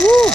Woo.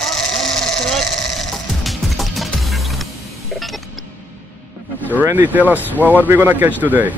So Randy, tell us well, what we're gonna catch today.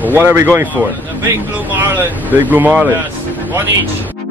What are we going for? The big blue marlin. Big blue marlin. Yes, one each.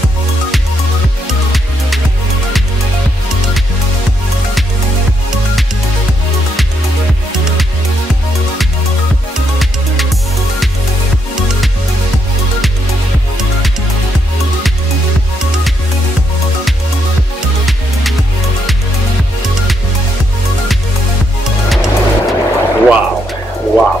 Wow, wow.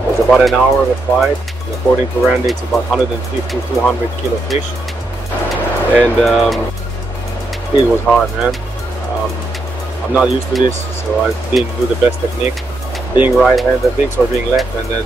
It was about an hour of a fight. According to Randy, it's about 150, 200 kilo fish. And um, it was hard, man. Um, I'm not used to this, so I didn't do the best technique. Being right-handed, things or being left-handed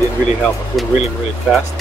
didn't really help. I couldn't reel him really fast.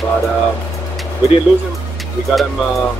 But um, we didn't lose him. We got him. Um,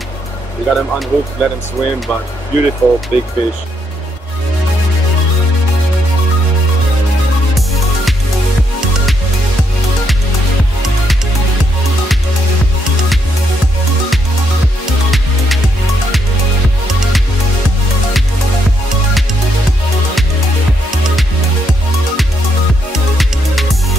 we got him unhooked, let him swim. But beautiful big fish.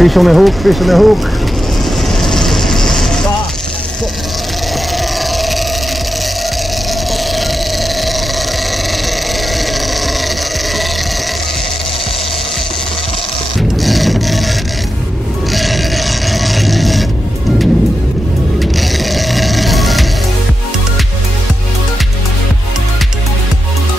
Fish on the hook, fish on the hook.